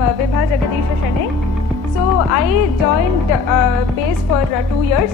uh, Vibha Jagadisha Shenoy. So I joined uh, BASE for uh, two years.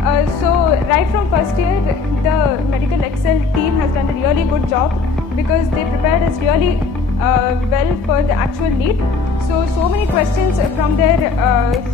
Uh, so right from first year, the Medical Excel team has done a really good job because they prepared us really uh, well for the actual NEET. So so many questions from their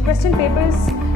question papers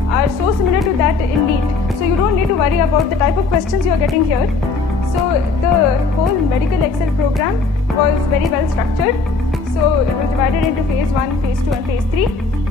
are so similar to that in NEET. So you don't need to worry about the type of questions you are getting here. So the whole medical Excel program was very well structured. So it was divided into phase 1, phase 2 and phase 3.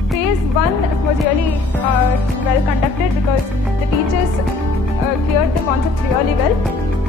Phase 1 was really uh, well conducted because the teachers uh, cleared the concepts really well.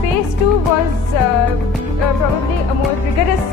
Phase 2 was uh, uh, probably a more rigorous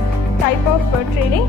type of uh, training.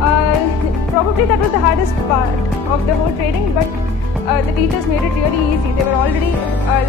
Uh, probably that was the hardest part of the whole training but the teachers made it really easy. They were already,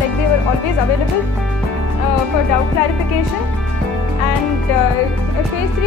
like they were always available for doubt clarification and phase 3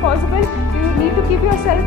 possible, you need to keep yourself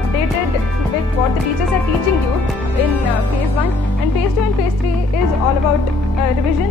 updated with what the teachers are teaching you in uh, phase one. And phase two and phase three is all about uh, revision.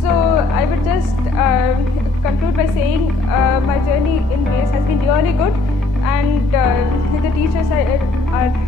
So I would just uh, conclude by saying uh, my journey in BASE has been really good and uh, the teachers are, are.